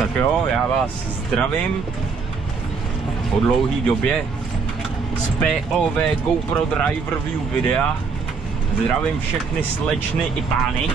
Tak jo, já vás zdravím po dlouhý době z POV GoPro Driver View videa. Zdravím všechny slečny i pány.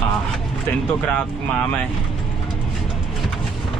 A tentokrát máme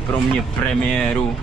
pro mě premiéru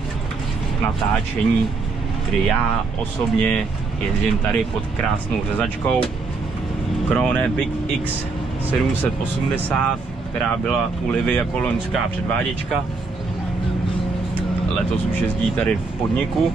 natáčení, kdy já osobně jezdím tady pod krásnou řezačkou Krone Big X 780, která byla u Livy jako loňská předváděčka. Letos už jezdí tady v podniku.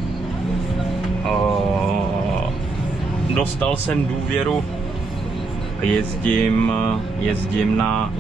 Dostal jsem důvěru jezdím, jezdím na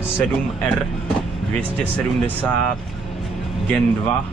7R 270 Gen 2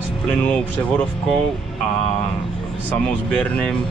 s plynulou převodovkou a samozběrným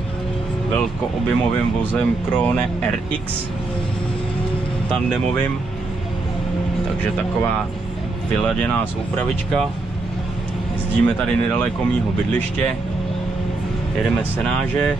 velkoobjemovým vozem Krone RX tandemovým takže taková vyladěná soupravička. Jezdíme tady nedaleko mýho bydliště. Jedeme senáže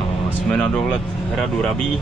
a jsme na dohled hradu Rabí.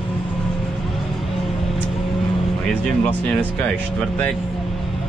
Jezdím vlastně dneska je čtvrtek.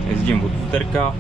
Jezdím od úterka.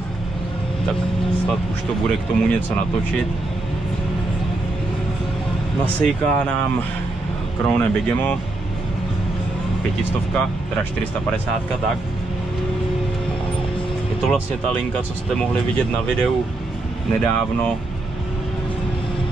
Tak snad už to bude k tomu něco natočit. Nasejká nám Krone Bigemo pětistovka, teda 450, tak. Je to vlastně ta linka, co jste mohli vidět na videu nedávno,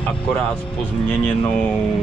akorát s pozměněnou,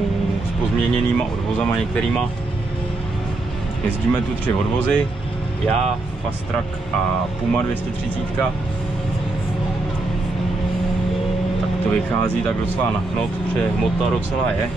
s pozměněnýma odvozama některýma. Jezdíme tu tři odvozy, já, Fastrak a Puma 230. Tak to vychází tak docela na knot, protože hmota docela je.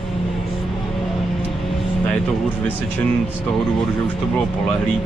A je to hůř vysečen z toho důvodu, že už to bylo polehlý.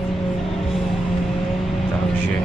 Takže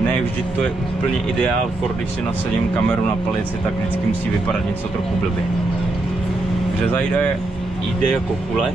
ne vždy to je úplně ideál, když si nasadím kameru na palici, tak vždycky musí vypadat něco trochu blbě. Řezajda je, jde jako kule.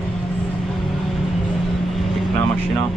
Pěkná mašina.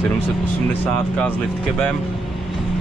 780 s liftkebem,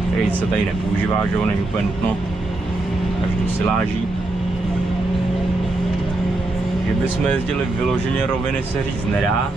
který se tady nepoužívá, že ho není úplně nutno. Každou siláží že bychom jezdili vyloženě roviny se říct nedá.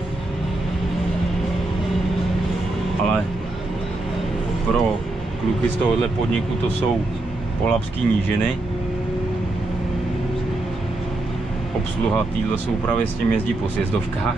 Ale pro kluky z tohohle podniku to jsou polapský nížiny. Obsluha téhle soupravy s tím jezdí po sjezdovkách,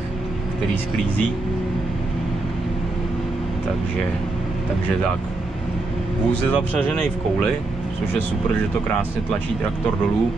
který sklízí. Takže, takže tak. Vůz je zapřažený v kouli, což je super, že to krásně tlačí traktor dolů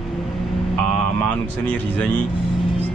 a má nucený řízení.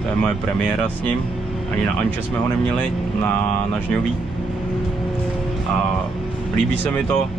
To je moje premiéra s ním. Ani na Anče jsme ho neměli, na, na Žňový. A líbí se mi to,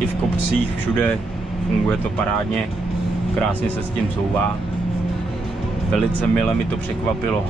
i v kopcích, všude funguje to parádně, krásně se s tím couvá. Velice mile mi to překvapilo.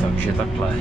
Takže takhle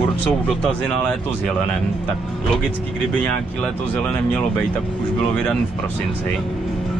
furt jsou dotazy na léto s jelenem, tak logicky, kdyby nějaký léto s jelenem mělo být, tak už bylo vydan v prosinci,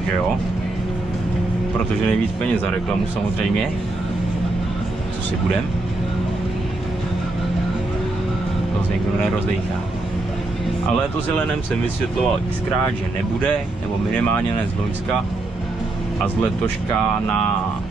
že jo? Protože nejvíc peněz za reklamu samozřejmě. Co si budem? To z někdo nerozdejchá. Ale to zelenem jsem vysvětloval xkrát, že nebude, nebo minimálně ne z Loňska. A z letoška na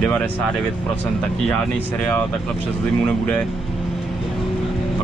99% taky žádný seriál takhle přes zimu nebude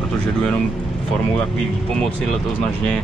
protože jdu jenom formou takový výpomoci letos znažně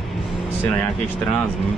asi na nějakých 14 dní.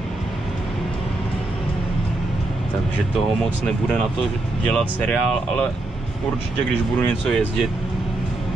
Takže toho moc nebude na to dělat seriál, ale určitě když budu něco jezdit,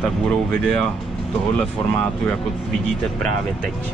tak budou videa tohohle formátu, jako vidíte právě teď.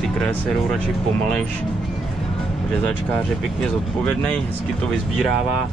ty kraje se jdou radši pomalejš, Řezačkář je pěkně zodpovědný, hezky to vyzbírává.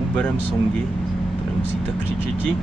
Uberem songy, to nemusí tak křičeti.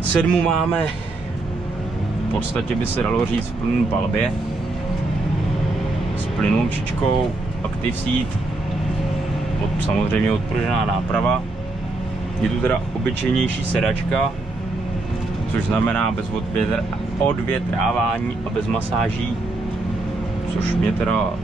Sedmu máme, v podstatě by se dalo říct v plném palbě. S plynoučičkou, Active Seat, od, samozřejmě odpružená náprava. Je tu teda obyčejnější sedačka, což znamená bez odvětr, odvětrávání a bez masáží, což mě teda,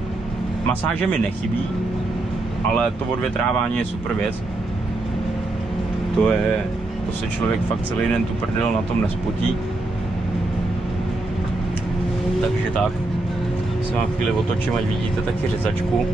masáže mi nechybí, ale to odvětrávání je super věc. To je To se člověk fakt celý den tu prdel na tom nespotí. Takže tak, se vám chvíli otočím, ať vidíte taky řezačku.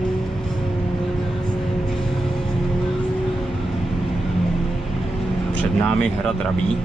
Před námi hrad Rabí,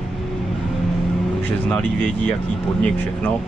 takže znalí vědí, jaký podnik všechno.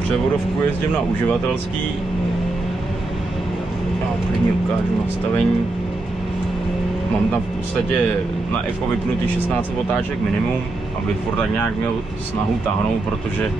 Převodovku jezdím na uživatelský. A klidně ukážu nastavení. Mám tam v podstatě na Eko vypnutý 16 otáček minimum, aby furt tak nějak měl snahu táhnout, protože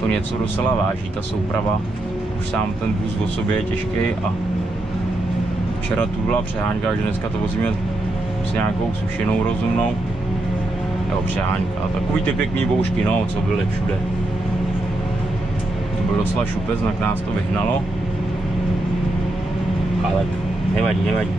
to něco docela váží, ta souprava. Už sám ten vůz o sobě je těžký a včera tu byla přehánka, že dneska to vozíme s nějakou sušenou rozumnou. Nebo přehánka, takový ty pěkný boušky, no, co byly všude. To byl docela šupec, na nás to vyhnalo. Ale nevadí, nevadí.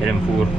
Jedem furt.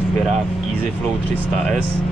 Zběrák EasyFlow 300S.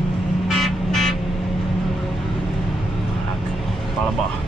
Tak, palba.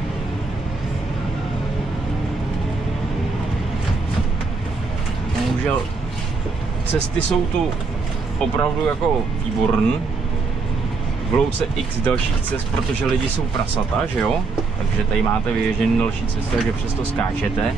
Bohužel cesty jsou tu opravdu jako výborný. V louce x dalších cest, protože lidi jsou prasata, že jo? Takže tady máte vyježený další cesty, že přesto skáčete.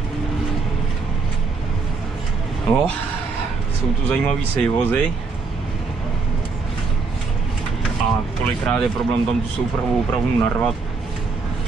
No, jsou tu zajímavý sejvozy. A kolikrát je problém tam tu soupravu opravdu narvat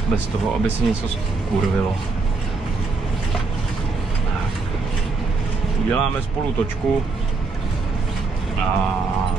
bez toho, aby se něco skurvilo. Uděláme spolu točku a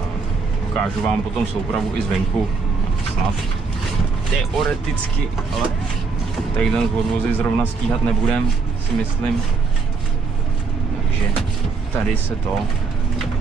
ukážu vám potom soupravu i zvenku. Snad teoreticky, ale tady ten odvozy zrovna stíhat nebudem, si myslím. Takže tady se to,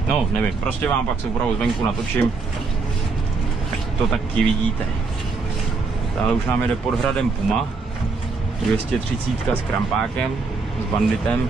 no nevím, prostě vám pak soupravu zvenku natočím, to taky vidíte. Dále už nám jede pod hradem Puma, 230 s krampákem, s banditem,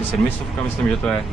asi 700, myslím, že to je.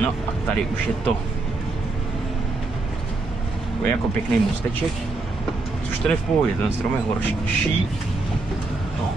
No a tady už je to. To je jako pěkný mosteček, což je v pohodě, ten strom je horší. No.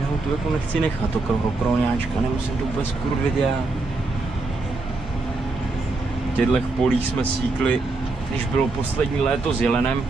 Já ho tu jako nechci nechat, to kroňáčka, nemusím to úplně skurvit já. V těchto polích jsme síkli, když bylo poslední léto s jelenem.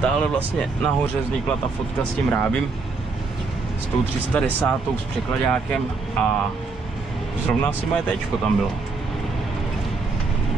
Dále vlastně nahoře vznikla ta fotka s tím rábím, s tou 310 s překladákem a zrovna asi moje téčko tam bylo.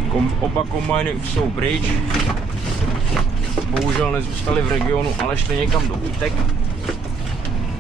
Kom, oba kombajny už jsou pryč. Bohužel nezůstali v regionu, ale šli někam do Útek.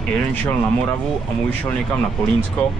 Jeden šel na Moravu a můj šel někam na Kolínsko.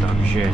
Takže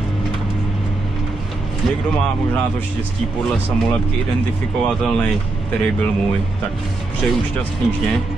někdo má možná to štěstí podle samolepky identifikovatelný, který byl můj. Tak přeju šťastný žně.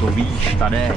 To víš, tady.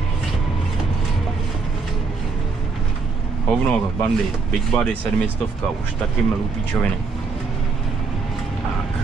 Hovno, bandy, Big Buddy, sedmistovka, už taky milu píčoviny. Tak.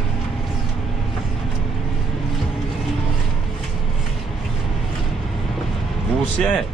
Vůz je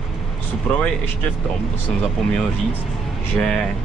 suprovej ještě v tom, to jsem zapomněl říct, že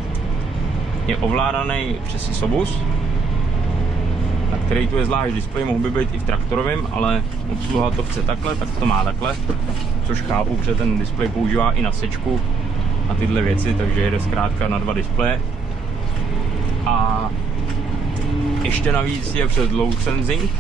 je ovládaný přes Isobus, který tu je zvlášť displej, mohl by být i v traktorovém, ale obsluha to chce takhle, tak to má takhle, což chápu, protože ten displej používá i na sečku a tyhle věci, takže jede zkrátka na dva displeje. A ještě navíc je před low sensing,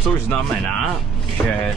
což znamená, že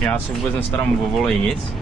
já se vůbec nestarám o volej nic,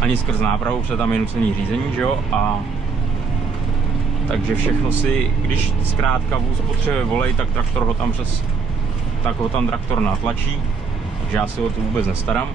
ani skrz nápravu, protože tam je nucený řízení, že jo, a takže všechno si, když zkrátka vůz potřebuje volej, tak traktor ho tam přes, tak ho tam traktor natlačí, takže já si o to vůbec nestarám.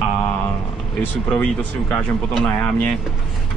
A i suprový, to si ukážem potom na jámě,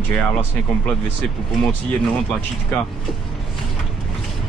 že já vlastně komplet vysypu pomocí jednoho tlačítka,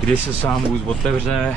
kdy se sám vůz otevře,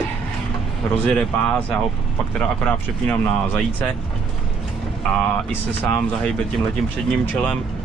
rozjede pás, já ho pak teda akorát přepínám na zajíce a i se sám zahejbe tím letím předním čelem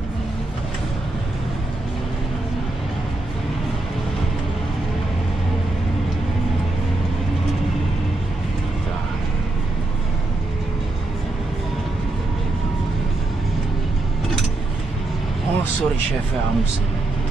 sorry šéfe, já musím.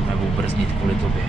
Nebo brzdit kvůli tobě.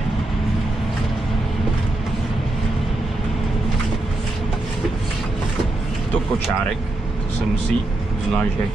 To kočárek, to se musí uznat, že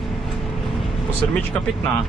po sedmička pěkná.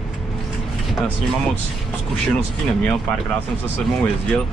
Já s nima moc zkušeností neměl, párkrát jsem se sedmou jezdil,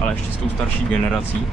ale ještě s tou starší generací.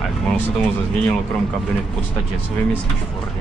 A ono se to moc nezměnilo, krom kabiny v podstatě. Co vymyslíš Fordě?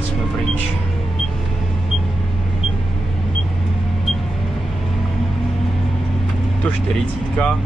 Jsme pryč. To 40,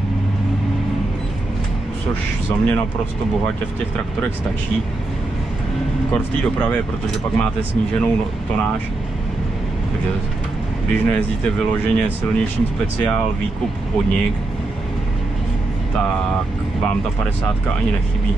což za mě naprosto bohatě v těch traktorech stačí. Kor v té dopravě, protože pak máte sníženou no- tonáž. Takže když nejezdíte vyloženě silniční speciál, výkup, podnik, tak vám ta 50 ani nechybí.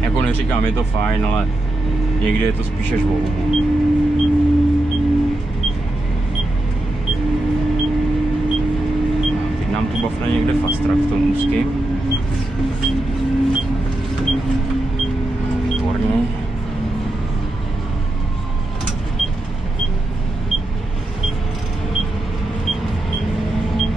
Jako neříkám, je to fajn, ale někdy je to spíš až o Teď nám tu bafne někde fast track v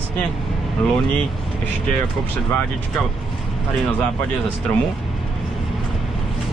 vlastně loni ještě jako předváděčka tady na západě ze stromu.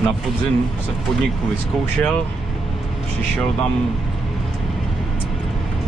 Na podzim se v podniku vyzkoušel, přišel tam,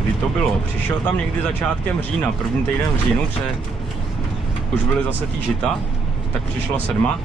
kdy to bylo, přišel tam někdy začátkem října, první týden v říjnu, pře, už byly zase tý žita, tak přišla sedma,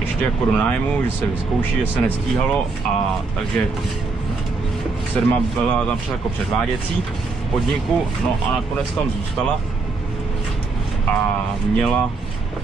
ještě jako do nájmu, že se vyzkouší, že se nestíhalo a takže sedma byla tam jako předváděcí podniku, no a nakonec tam zůstala a měla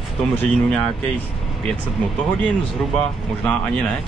v tom říjnu nějakých 500 motohodin zhruba, možná ani ne.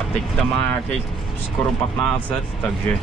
A teď tam má nějakých skoro 1500, takže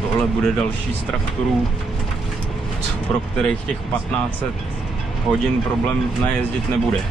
tohle bude další z traktorů, pro kterých těch 1500 hodin problém najezdit nebude.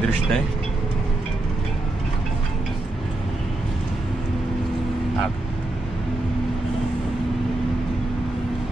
Držte.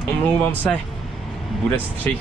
Omlouvám se, bude střih.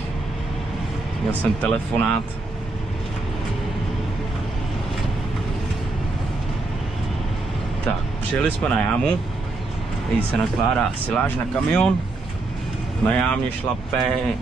Měl jsem telefonát. Tak, přijeli jsme na jámu. Tady se nakládá siláž na kamion. Na jámě šlape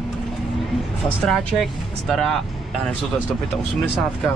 fastráček, stará, já nevím, co to je 185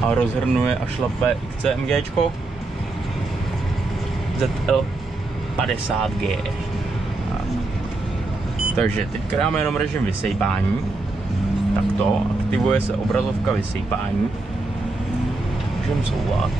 a rozhrnuje a šlape XCMGčko ZL 50G. Takže teď dáme jenom režim vysejpání. Takto, aktivuje se obrazovka vysejpání. Můžeme souvat.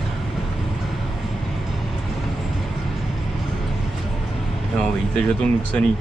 No, vidíte, že to nucený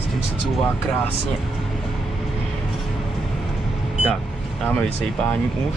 s tím se couvá krásně. Tak, dáme vysejpání už.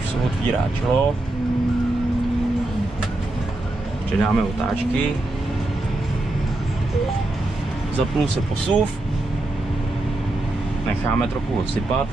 Už se otvírá čelo. Přidáme otáčky. Zapnul se posuv. Necháme trochu odsypat.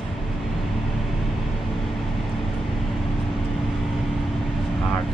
Tak.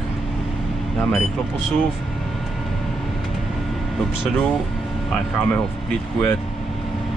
Dáme rychlo posuv dopředu a necháme ho v klidku jet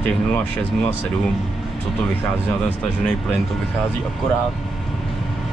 těch 0,6-0,7 co to vychází na ten stažený plyn, to vychází akorát.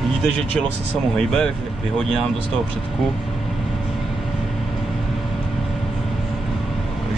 Vidíte, že čelo se samo hejbe, vyhodí nám to z toho předku.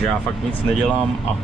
Takže já fakt nic nedělám a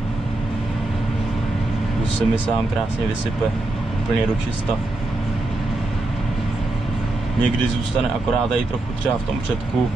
tu se mi sám krásně vysype úplně do čista. Někdy zůstane akorát tady trochu třeba v tom předku,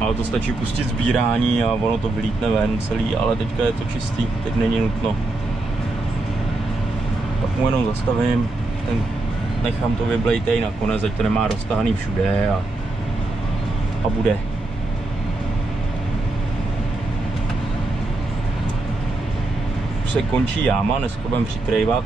ale to stačí pustit sbírání a ono to vylítne ven celý, ale teďka je to čistý, teď není nutno. Pak mu jenom zastavím, ten, nechám to vyblejtej nakonec, ať to nemá roztahaný všude a, a bude. Se končí jáma, dneska budeme přikrývat.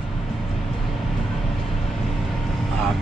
Tak,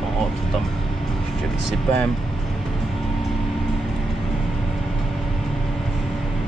no, to tam ještě vysypem.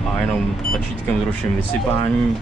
A jenom tlačítkem zruším vysypání.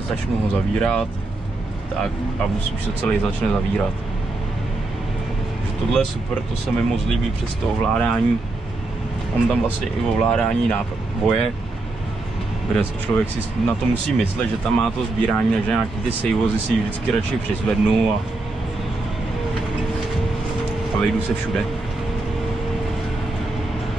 Začnu ho zavírat. Tak a už se celý začne zavírat. Tohle je super, to se mi moc líbí přes to ovládání. On tam vlastně i ovládání boje, kde člověk si na to musí myslet, že tam má to sbírání, takže nějaký ty sejvozy si vždycky radši přizvednu a, a vejdu se všude.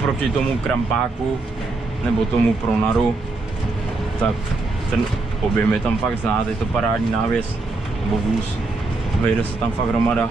Proti tomu krampáku nebo tomu pronaru, tak ten objem je tam fakt znát, je to parádní návěs nebo vůz, vejde se tam fakt hromada,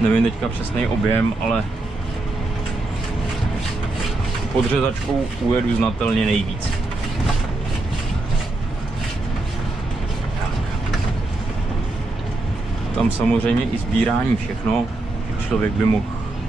nevím teďka přesný objem, ale podřezačkou ujedu znatelně nejvíc. Tam samozřejmě i sbírání všechno, člověk by mohl,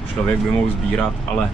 člověk by mohl sbírat, ale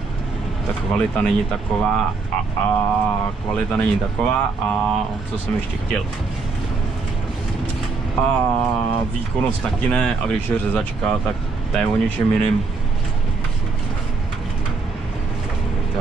ta kvalita není taková a, a kvalita není taková a co jsem ještě chtěl. A výkonnost taky ne a když je řezačka, tak to je o něčem jiným.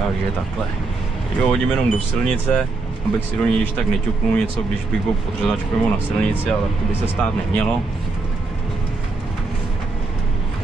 Takže takhle. Jo, hodím jenom do silnice, abych si do ní když tak neťuknul něco, když bych byl podřezačkou na silnici, ale to by se stát nemělo.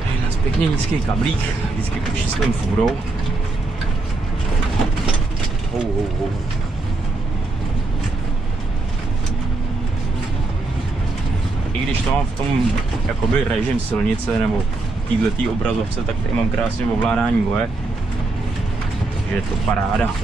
Tady nás pěkně nízký kablík, vždycky puší svým fůrou. Hou, hou, hou. I když to mám v tom jakoby režim silnice nebo této obrazovce, tak tady mám krásně ovládání boje, takže je to paráda.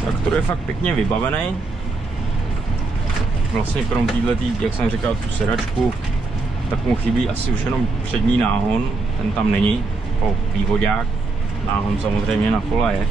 Traktor je fakt pěkně vybavený. Vlastně krom této, jak jsem říkal, tu sedačku, tak mu chybí asi už jenom přední náhon, ten tam není, o vývodák, náhon samozřejmě na kola je.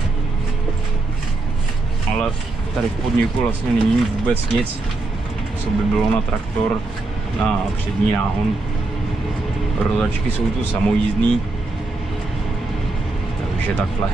Ale tady v podniku vlastně není vůbec nic, co by bylo na traktor na přední náhon. Rozačky jsou tu samojízdný, takže takhle.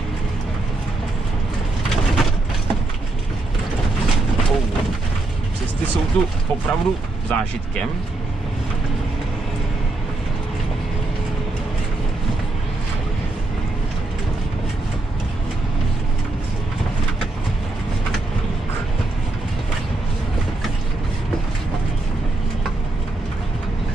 Oh. Cesty jsou tu opravdu zážitkem.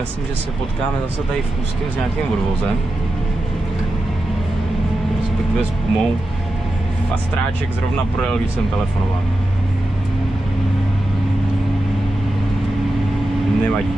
Jasný, že se potkáme zase tady v úzkém s nějakým odvozem. Respektive s Pumou. Pastráček zrovna projel, když jsem telefonoval. Nevadí.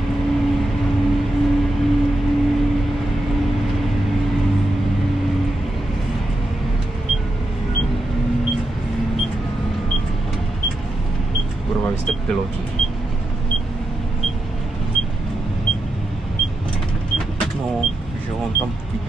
Kurva, vy jste piloti.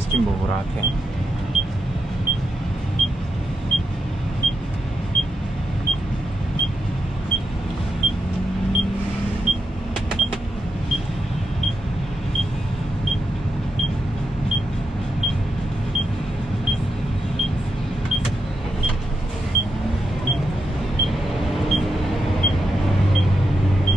S tím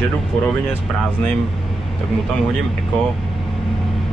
bohorákem. jedu po rovině s prázdným, tak mu tam hodím eko,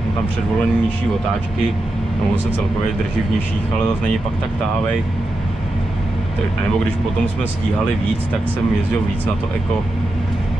mám tam předvolený nižší otáčky, no on se celkově drží v nižších, ale zase není pak tak táhavej. Nebo když potom jsme stíhali víc, tak jsem jezdil víc na to eko,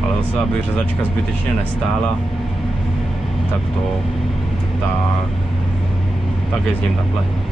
ale zase, aby řezačka zbytečně nestála, tak to, tak, tak jezdím takhle.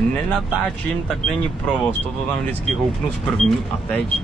Nenatáčím, tak není provoz. Toto tam vždycky houpnu z první a teď.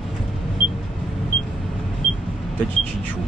Teď číču.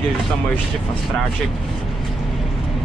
přijde, že tam je ještě fastráček,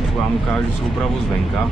tak vám ukážu soupravu zvenka.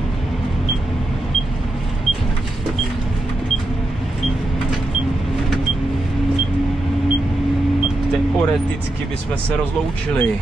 Teoreticky bychom se rozloučili.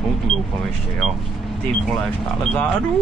Jsou tu doufám ještě, jo. Ty vole, stále vzadu.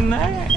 Ne.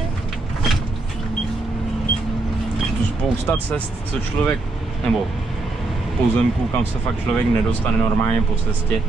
Tu spousta cest, co člověk, nebo pozemků, kam se fakt člověk nedostane normálně po cestě.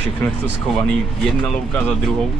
Všechno je to schovaný, jedna louka za druhou.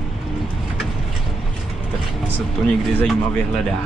Tak se to někdy zajímavě hledá.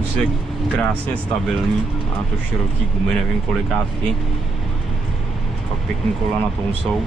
Už je krásně stabilní, má to široký gumy, nevím kolikátky. Fakt pěkný kola na tom jsou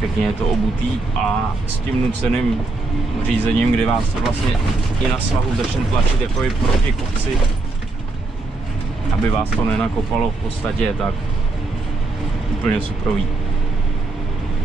pěkně je to obutý a s tím nuceným řízením, kdy vás to vlastně i na svahu začne tlačit jako i proti kopci, aby vás to nenakopalo v podstatě, tak úplně suprový.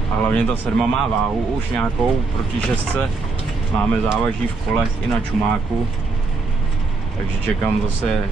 A hlavně ta sedma má váhu už nějakou proti šestce. Máme závaží v kolech i na čumáku. Takže čekám zase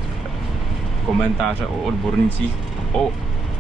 komentáře o odbornících, o,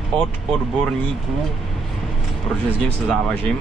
od odborníků proč jezdím se závažím.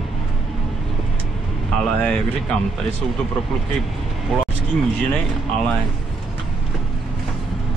Ale jak říkám, tady jsou to pro kluky polavské nížiny, ale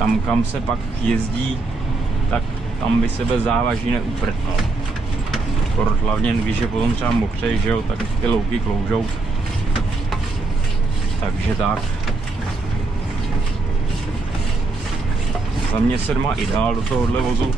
tam, kam se pak jezdí, tak tam by se bez závaží neuprtnul. Hlavně když je potom třeba mokřej, že jo, tak ty louky kloužou. Takže tak. Za mě sedma ideál do tohohle vozu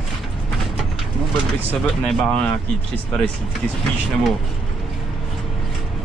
vůbec bych se nebál nějaký 310 spíš, nebo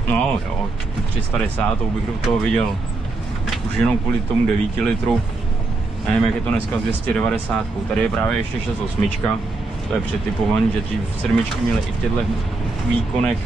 no jo, 310 bych do toho viděl už jenom kvůli tomu 9 litru. Nevím, jak je to dneska s 290. Tady je právě ještě 68. To je přetypovaný, že dřív sedmičky měly i v těchto výkonech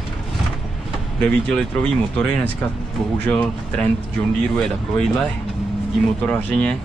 9 litrový motory. Dneska bohužel trend John Deere je takovýhle v motorařině.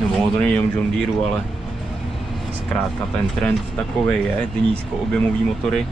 Nebo to není jenom John Deere, ale zkrátka ten trend takový je, ty nízkoobjemový motory.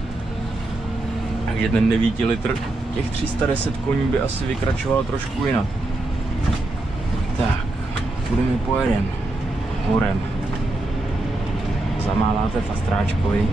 Takže ten 9 litr těch 310 koní by asi vykračoval trošku jinak. Tak, budeme pojedem horem. Zamáláte fastráčkovi.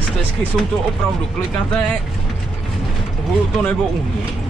Stezky jsou to opravdu klikaté, Budu to nebo umí.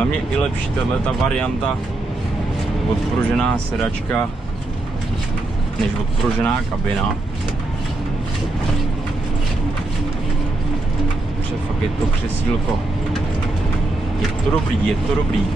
Za mě i lepší tato varianta odpružená sedačka než odpružená kabina. Protože fakt je to křesílko je to dobrý, je to dobrý.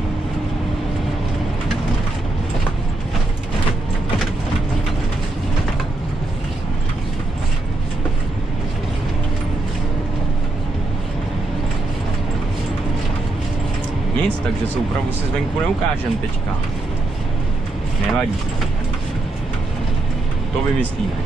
Nic, takže soupravu si zvenku neukážem teďka. Nevadí. To vymyslíme.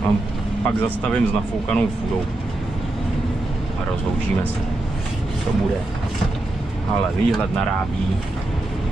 Mám pak zastavím s nafoukanou furou rozloučíme se. To bude. Ale výhled na rábí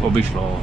obyšlo.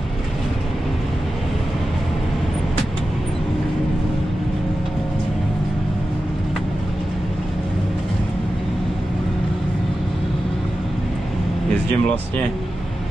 Jezdím vlastně,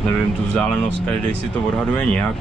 nevím tu vzdálenost, každý si to odhaduje nějak.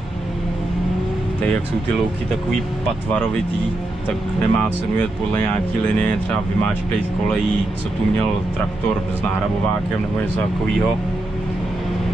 Tady jak jsou ty louky takový patvarovitý, tak nemá cenu jet podle nějaký linie, třeba vymáčklých kolejí, co tu měl traktor s náhrabovákem nebo něco takového.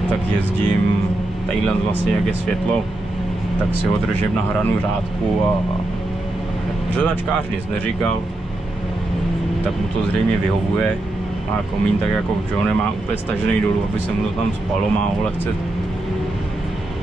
Tak jezdím tadyhle vlastně, jak je světlo, tak si ho držím na hranu řádku a, a řezačkář nic neříkal, tak mu to zřejmě vyhovuje. Má komín tak jako John nemá úplně stažený dolů, aby se mu to tam spalo, má ho lehce,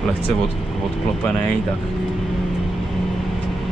lehce od, odklopený, tak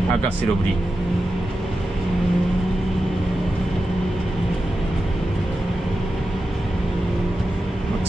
tak asi dobrý.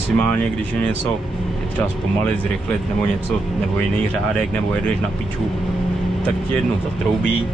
maximálně, když je něco je třeba zpomalit, zrychlit nebo něco, nebo jiný řádek, nebo jedeš na piču, tak ti jednu zatroubí.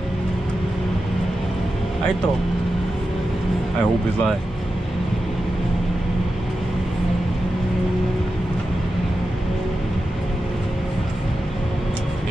A je to. A je houby zlé.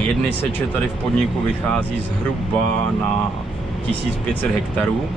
Jedny seče tady v podniku vychází zhruba na 1500 hektarů.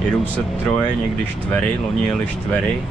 Jedou se troje, někdy štvery, loni jeli štvery.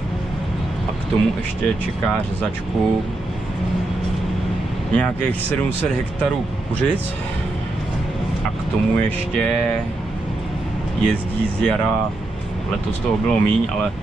A k tomu ještě čeká řezačku nějakých 700 hektarů kukuřic. A k tomu ještě jezdí z jara, letos toho bylo míň, ale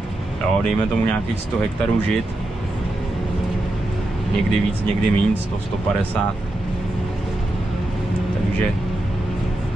jo, dejme tomu nějakých 100 hektarů žit někdy víc, někdy míň, 100, 150. Takže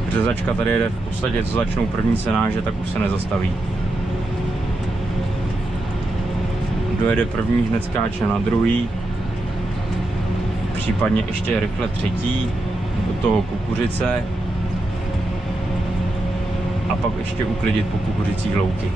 řezačka tady jede v podstatě, co začnou první cenáže, tak už se nezastaví. Dojede první, hned skáče na druhý, případně ještě rychle třetí, do toho kukuřice a pak ještě uklidit po kukuřicích louky.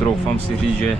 Troufám si říct, že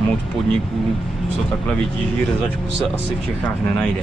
moc podniků, co takhle vytíží řezačku, se asi v Čechách nenajde.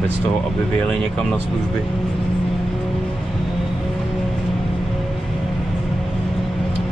Bez toho, aby vyjeli někam na služby.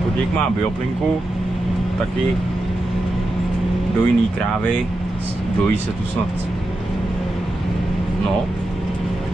Podnik má bioplinku, taky dojný krávy, dojí se tu snad no,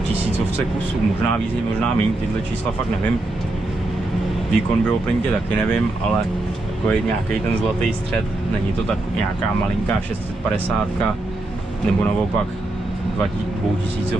tisícovce kusů, možná víc, možná méně, tyhle čísla fakt nevím. Výkon bioplinky taky nevím, ale takový nějaký ten zlatý střed, není to tak nějaká malinká 650 nebo naopak 2000.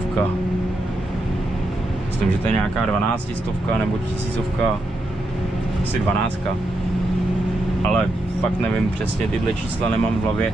Myslím, že to je nějaká 12 stovka nebo tisícovka, asi 12. Ale fakt nevím přesně, tyhle čísla nemám v hlavě.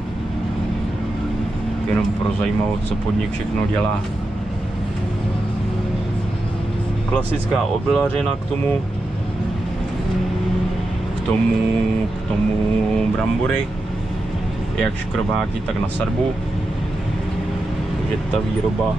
Jenom pro zajímavost, co podnik všechno dělá. Klasická obilařina k tomu, tomu, k tomu brambory, jak škrobáky, tak na sadbu. Takže ta výroba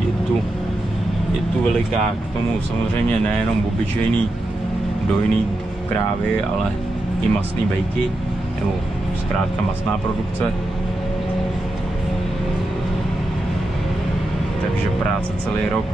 je tu, je tu veliká. K tomu samozřejmě nejenom obyčejný dojný krávy, ale i masný bejky, nebo zkrátka masná produkce. Takže práce celý rok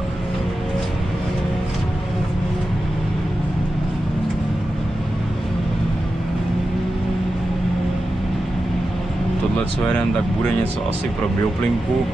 tohle co jeden, tak bude něco asi pro bioplinku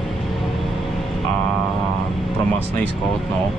a pro masný skot, no.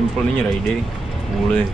Natočím plný rejdy kvůli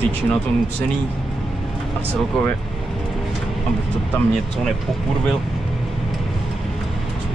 týče na to nucený a celkově, abych to tam něco nepokurvil.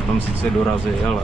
Tam sice dorazí, ale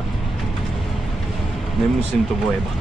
nemusím to bojebat.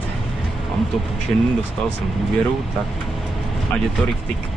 Mám to půjčený, dostal jsem důvěru, tak ať je to riktik.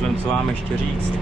Přemýšlím, co vám ještě říct.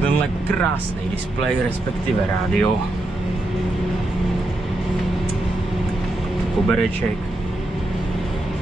Tenhle krásný displej, respektive rádio. Kobereček.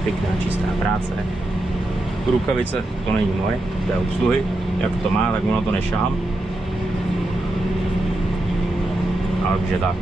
Pěkná čistá práce. Rukavice, to není moje, to je obsluhy. Jak to má, tak mu na to nešám. Takže tak.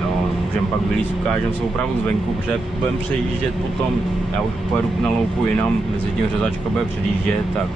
Jo, můžeme pak vylíst, ukážem soupravu zvenku, protože budeme přejíždět potom, já už pojedu na louku jinam, mezi tím řezačka bude předjíždět, tak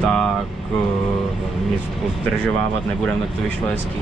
tak uh, nic pozdržovávat nebudeme, tak to vyšlo hezky.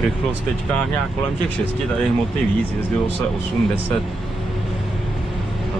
rychlost teďka nějak kolem těch 6, tady hmoty víc, jezdilo se 8, 10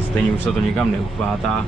stejně už se to nikam neuchvátá.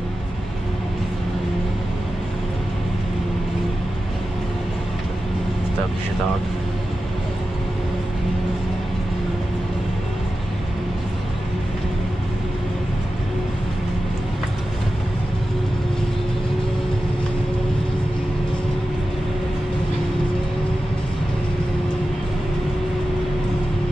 Takže tak.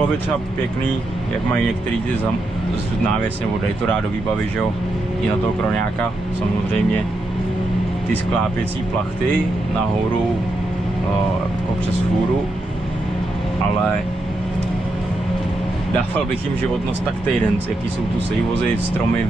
Bylo by třeba pěkný, jak mají některý ty zam, návěsy nebo Daytona do výbavy, že jo, i na toho kroňáka, samozřejmě. Ty sklápěcí plachty nahoru jako přes fůru, ale dával bych jim životnost tak týden, jaký jsou tu sejvozy, stromy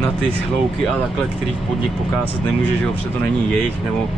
na ty louky a takhle, kterých podnik pokázat nemůže, že protože to není jejich, nebo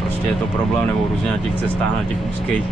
prostě je to problém, nebo různě na těch cestách, na těch úzkých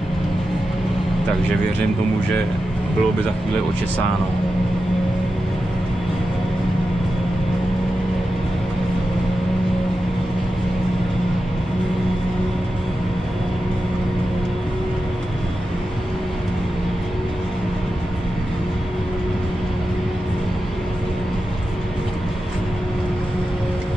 takže věřím tomu, že bylo by za chvíli očesáno.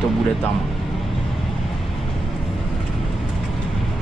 To bude tam.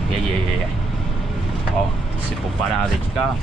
Je, je, je, je. O, si popadá teďka.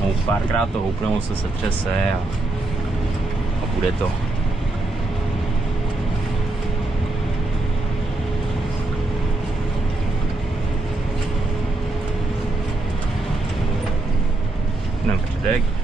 No, párkrát to houpne, se se třese a, a bude to. Jdem předek.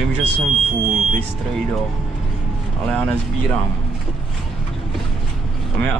vím, že jsem full, vystrejdo, ale já nezbírám. Tam je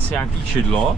asi nějaký čidlo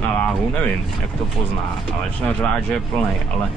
na váhu, nevím, jak to pozná, ale začne řvát, že je plný, ale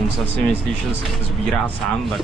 on se asi myslí, že sbírá sám, tak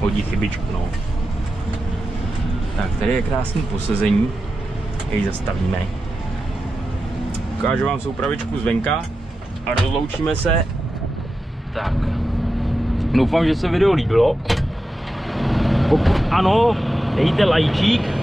hodí chybičku, no. Tak, tady je krásný posezení, jej zastavíme. Ukážu vám soupravičku zvenka a rozloučíme se. Tak. Doufám, že se video líbilo. Pokud ano, dejte lajčík.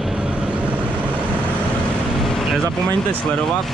Nezapomeňte sledovat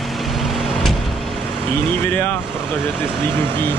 jiný videa, protože ty slídnutí,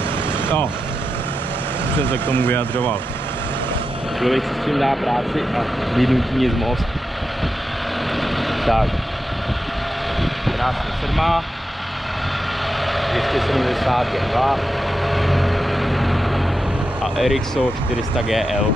no, už jsem se k tomu vyjadřoval. Člověk si s tím dá práci a slídnutí nic moc. Tak, krásně sedma, 270 G2 a Erixo 400 GL.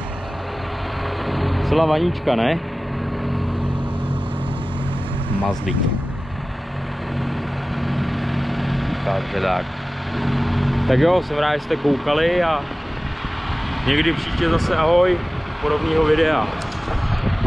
Celá vanička, ne? Mazdy. Takže tak. Tak jo, jsem rád, že jste koukali a někdy příště zase ahoj podobného videa.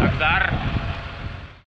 Tak dar.